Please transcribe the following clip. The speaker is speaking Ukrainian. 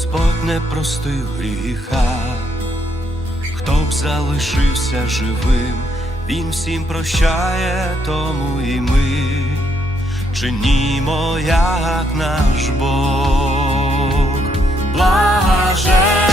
Господь не простив гріха, хто б залишився живим, Він всім прощає, тому і ми. Чинімо, як наш Бог. Блажен